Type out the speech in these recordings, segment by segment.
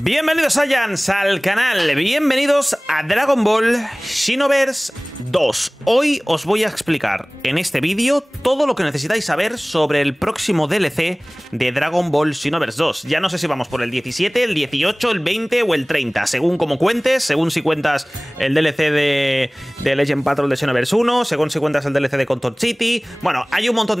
Bienvenidos Saiyans al canal, bienvenidos a Dragon Ball Xenoverse 2. Hoy os voy a explicar en este vídeo todo lo que necesitáis saber sobre el próximo DLC de Dragon Ball Xenoverse 2. Ya no sé si vamos por el 17, el 18, el 20 o el 30, según como cuentes, según si cuentas el DLC de, Legend Patrol de Xenoverse 1, según si cuentas el DLC de Contour City. Bueno, hay un montón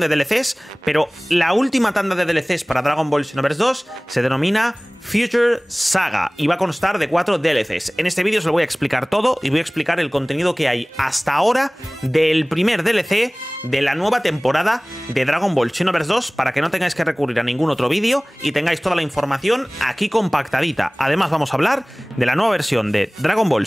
de DLCs, pero la última tanda de DLCs para Dragon Ball Xenoverse 2 se denomina Future Saga y va a constar de cuatro DLCs. En este vídeo os lo voy a explicar todo y voy a explicar el contenido que hay hasta ahora del primer DLC de la nueva temporada de Dragon Ball Xenoverse 2 para que no tengáis que recurrir a ningún otro vídeo y tengáis toda la información aquí compactadita. Además vamos a hablar de la nueva versión de Dragon Ball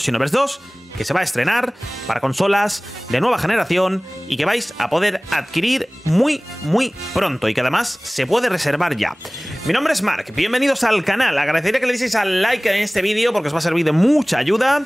Xenoverse 2 que se va a estrenar para consolas de nueva generación y que vais a poder adquirir muy, muy pronto y que además se puede reservar ya. Mi nombre es Mark, bienvenidos al canal, agradecería que le deis al like en este vídeo porque os va a servir de mucha ayuda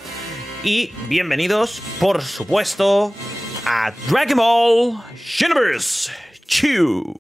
y bienvenidos, por supuesto, a Dragon Ball Xenoverse 2.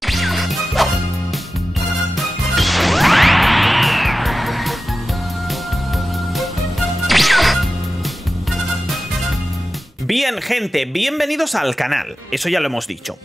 Bien, gente, bienvenidos al canal, eso ya lo hemos dicho.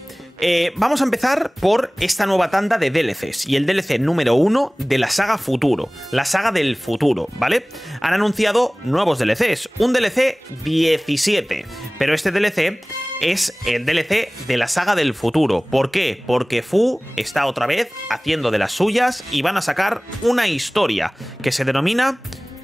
Eh, vamos a empezar por esta nueva tanda de DLCs y el DLC número uno de la saga Futuro, la saga del futuro, ¿vale? Han anunciado nuevos DLCs, un DLC 17, pero este DLC es el DLC de la saga del futuro. ¿Por qué? Porque Fu está otra vez haciendo de las suyas y van a sacar una historia que se denomina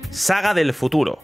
Saga del Futuro.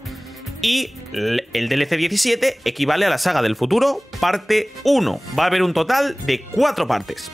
Y el DLC 17 equivale a la saga del futuro, parte 1. Va a haber un total de 4 partes.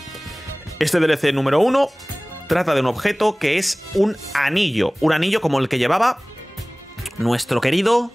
Este DLC número 1 trata de un objeto que es un anillo. Un anillo como el que llevaba nuestro querido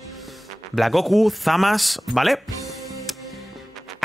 Black Goku, Zamas, ¿vale?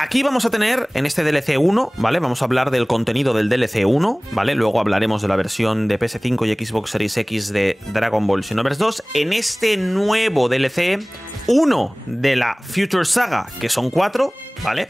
Aquí vamos a tener en este DLC 1, ¿vale? Vamos a hablar del contenido del DLC 1, ¿vale? Luego hablaremos de la versión de PS5 y Xbox Series X de Dragon Ball Xenoverse 2. En este nuevo DLC 1 de la Future Saga, que son 4, ¿vale?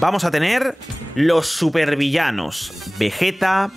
Vamos a tener los supervillanos. Vegeta,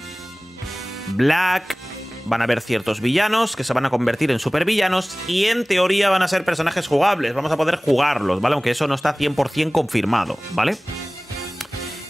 Black, van a haber ciertos villanos que se van a convertir en supervillanos y en teoría van a ser personajes jugables, vamos a poder jugarlos, ¿vale? Aunque eso no está 100% confirmado, ¿vale?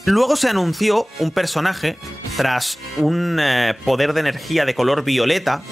Luego se anunció un personaje tras un eh, poder de energía de color violeta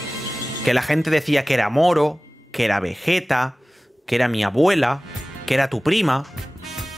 que la gente decía que era Moro, que era Vegeta, que era mi abuela, que era tu prima,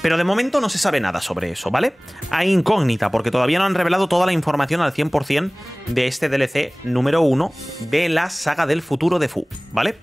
pero de momento no se sabe nada sobre eso, ¿vale? Hay incógnita, porque todavía no han revelado toda la información al 100% de este DLC número 1 de la saga del futuro de Fu, ¿vale?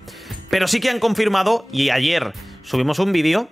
Pero sí que han confirmado, y ayer subimos un vídeo,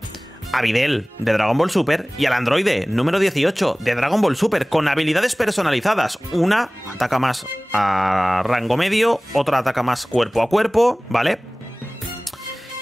a Videl de Dragon Ball Super y al androide número 18 de Dragon Ball Super con habilidades personalizadas. Una ataca más a rango medio, otra ataca más cuerpo a cuerpo, ¿vale?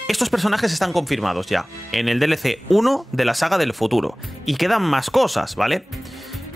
Estos personajes están confirmados ya en el DLC 1 de la saga del futuro. Y quedan más cosas, ¿vale?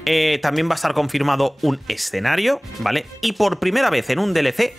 Eh, también va a estar confirmado un escenario, ¿vale? Y por primera vez en un DLC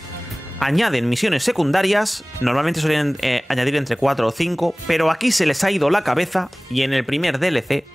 añaden misiones secundarias, normalmente suelen eh, añadir entre 4 o 5, pero aquí se les ha ido la cabeza y en el primer DLC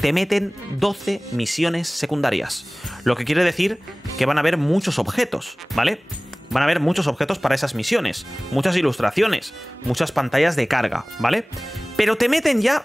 te meten 12 misiones secundarias. Lo que quiere decir que van a haber muchos objetos, ¿vale? Van a haber muchos objetos para esas misiones, muchas ilustraciones, muchas pantallas de carga, ¿vale? Pero te meten ya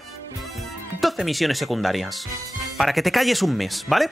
12 misiones secundarias, para que te calles un mes, ¿vale?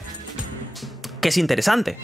Que es interesante.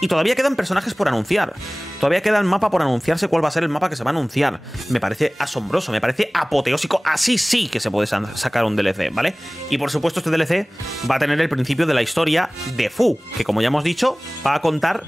Y todavía quedan personajes por anunciar. Todavía queda el mapa por anunciarse cuál va a ser el mapa que se va a anunciar. Me parece asombroso, me parece apoteósico. Así sí que se puede sacar un DLC, ¿vale? Y por supuesto este DLC va a tener el principio de la historia de Fu, que como ya hemos dicho, va a contar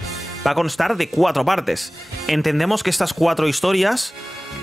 va a constar de cuatro partes. Entendemos que estas cuatro historias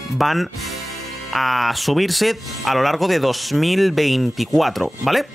van a subirse a lo largo de 2024, ¿vale?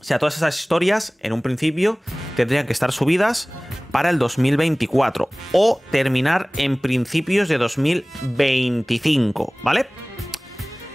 O sea, todas esas historias en un principio tendrían que estar subidas para el 2024 o terminar en principios de 2025, ¿vale?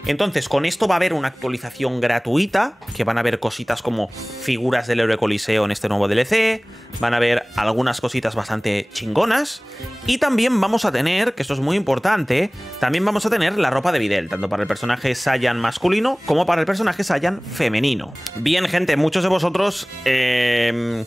Entonces, con esto va a haber una actualización gratuita, que van a haber cositas como figuras del Héroe Coliseo en este nuevo DLC, van a haber algunas cositas bastante chingonas, y también vamos a tener, que esto es muy importante, también vamos a tener la ropa de Videl, tanto para el personaje Saiyan masculino como para el personaje Saiyan femenino. Bien, gente, muchos de vosotros... Eh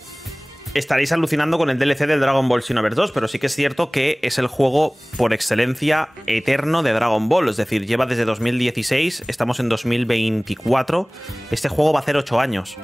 estaréis alucinando con el DLC del Dragon Ball Xenoverse 2, pero sí que es cierto que es el juego por excelencia eterno de Dragon Ball. Es decir, lleva desde 2016, estamos en 2024. Este juego va a hacer 8 años.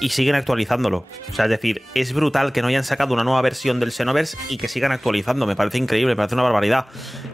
Y siguen actualizándolo. O sea, es decir, es brutal que no hayan sacado una nueva versión del Xenoverse y que sigan actualizando. Me parece increíble, me parece una barbaridad.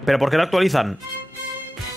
¿Pero por qué lo actualizan?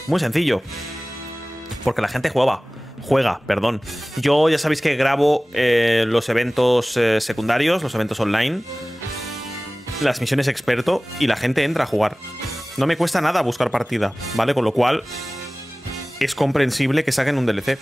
Muy sencillo. Porque la gente juega juega, perdón. Yo ya sabéis que grabo eh, los eventos eh, secundarios, los eventos online, las misiones experto y la gente entra a jugar. No me cuesta nada buscar partida, ¿vale? Con lo cual es comprensible que saquen un DLC.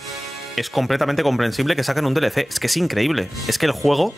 Es completamente comprensible que saquen un DLC. Es que es increíble. Es que el juego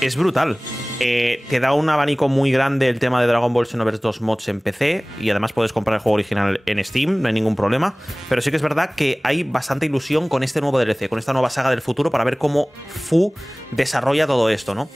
es brutal. Eh, te da un abanico muy grande el tema de Dragon Ball Xenoverse 2 mods en PC y además puedes comprar el juego original en Steam, no hay ningún problema. Pero sí que es verdad que hay bastante ilusión con este nuevo DLC, con esta nueva saga del futuro para ver cómo Fu desarrolla todo esto, ¿no?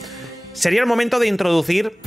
Sería el momento de introducir,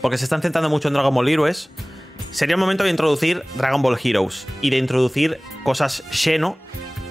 porque se están centrando mucho en Dragon Ball Heroes, sería el momento de introducir Dragon Ball Heroes y de introducir cosas Xeno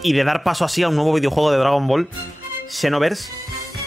y de dar paso así a un nuevo videojuego de Dragon Ball Xenoverse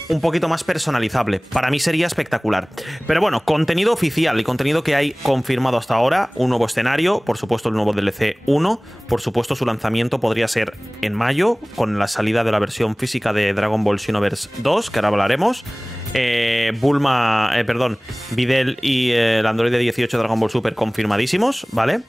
un poquito más personalizable. Para mí sería espectacular. Pero bueno, contenido oficial y contenido que hay confirmado hasta ahora, un nuevo escenario, por supuesto el nuevo DLC 1, por supuesto su lanzamiento podría ser en mayo, con la salida de la versión física de Dragon Ball Xenoverse 2, que ahora hablaremos. Eh, Bulma, eh, perdón, Videl y eh, el Android 18 Dragon Ball Super confirmadísimos, ¿vale?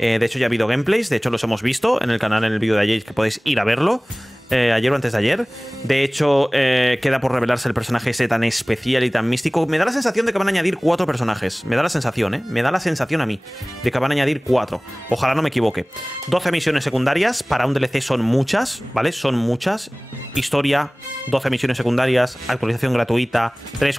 De hecho ya ha habido gameplays, de hecho los hemos visto en el canal en el vídeo de ayer que podéis ir a verlo. Eh, ayer o antes de ayer. De hecho, eh, queda por revelarse el personaje ese tan especial y tan místico. Me da la sensación de que van a añadir cuatro personajes. Me da la sensación, ¿eh? Me da la sensación a mí de que van a añadir cuatro. Ojalá no me equivoque. 12 misiones secundarias. Para un DLC son muchas, ¿vale? Son muchas. Historia, 12 misiones secundarias, actualización gratuita, 3,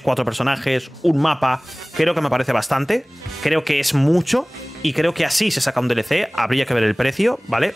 4 personajes, un mapa. Creo que me parece bastante. Creo que es mucho. Y creo que así se saca un DLC. Habría que ver el precio, ¿vale?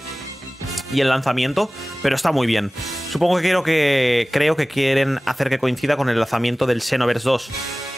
y el lanzamiento, pero está muy bien. Supongo que creo que creo que quieren hacer que coincida con el lanzamiento del Xenoverse 2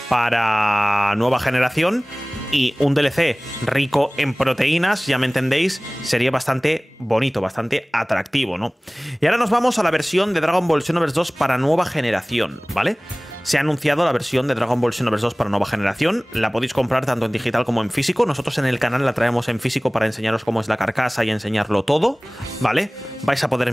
para nueva generación y un DLC rico en proteínas, ya me entendéis, sería bastante bonito, bastante atractivo, ¿no? Y ahora nos vamos a la versión de Dragon Ball Xenoverse 2 para nueva generación, ¿vale? Se ha anunciado la versión de Dragon Ball Xenoverse 2 para nueva generación. La podéis comprar tanto en digital como en físico. Nosotros en el canal la traemos en físico para enseñaros cómo es la carcasa y enseñarlo todo, ¿vale? Vais a poder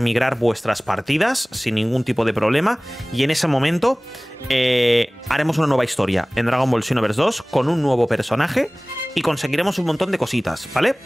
migrar vuestras partidas sin ningún tipo de problema. Y en ese momento eh, haremos una nueva historia en Dragon Ball Xenoverse 2 con un nuevo personaje y conseguiremos un montón de cositas, ¿vale?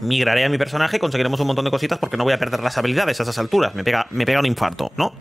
Migraré a mi personaje, conseguiremos un montón de cositas porque no voy a perder las habilidades a esas alturas. Me pega, me pega un infarto, ¿no?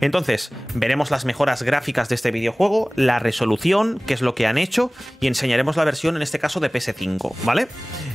Entonces, veremos las mejoras gráficas de este videojuego, la resolución, qué es lo que han hecho, y enseñaremos la versión, en este caso, de PS5, ¿vale?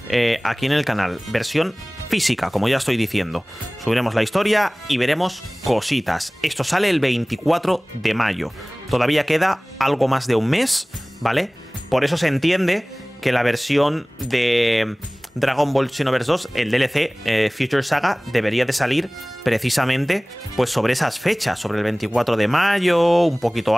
Eh, aquí en el canal. Versión física, como ya estoy diciendo. Subiremos la historia y veremos cositas. Esto sale el 24 de mayo. Todavía queda algo más de un mes, ¿vale? Por eso se entiende que la versión de Dragon Ball Xenoverse 2, el DLC eh, Future Saga, debería de salir precisamente pues sobre esas fechas, sobre el 24 de mayo, un poquito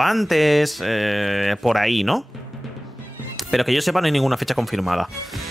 antes, eh, por ahí, ¿no? Pero que yo sepa no hay ninguna fecha confirmada,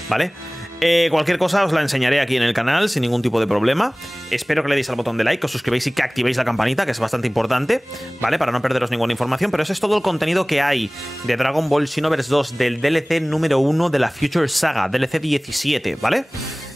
¿vale? Eh, cualquier cosa os la enseñaré aquí en el canal sin ningún tipo de problema. Espero que le deis al botón de like, os suscribáis y que activéis la campanita, que es bastante importante, ¿vale? Para no perderos ninguna información. Pero ese es todo el contenido que hay de Dragon Ball Xenoverse 2, del DLC número 1 de la Future Saga, DLC 17, ¿vale?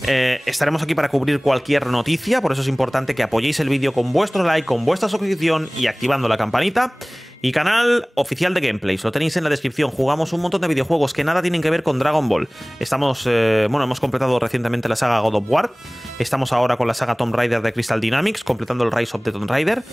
Eh, estaremos aquí para cubrir cualquier noticia, por eso es importante que apoyéis el vídeo con vuestro like, con vuestra suscripción y activando la campanita. Y canal oficial de gameplays, lo tenéis en la descripción. Jugamos un montón de videojuegos que nada tienen que ver con Dragon Ball. Estamos, eh, bueno, hemos completado recientemente la saga God of War. Estamos ahora con la saga Tomb Raider de Crystal Dynamics, completando el Rise of the Tomb Raider.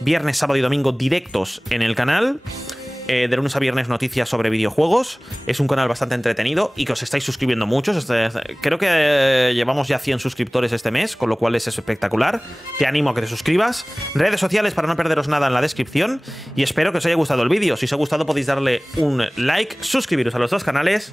Viernes, sábado y domingo directos en el canal. Eh, de lunes a viernes noticias sobre videojuegos. Es un canal bastante entretenido y que os estáis suscribiendo muchos. Este, creo que eh, llevamos ya 100 suscriptores este mes, con lo cual es espectacular. Te animo a que te suscribas. Redes sociales para no perderos nada en la descripción. Y espero que os haya gustado el vídeo. Si os ha gustado podéis darle un like, suscribiros a los dos canales.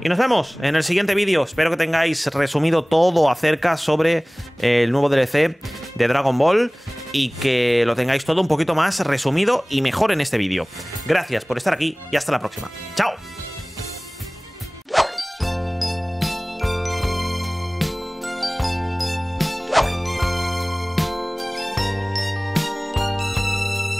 Y nos vemos en el siguiente vídeo. Espero que tengáis resumido todo acerca sobre el nuevo DLC de Dragon Ball y que lo tengáis todo un poquito más resumido y mejor en este vídeo. Gracias por estar aquí y hasta la próxima. ¡Chao!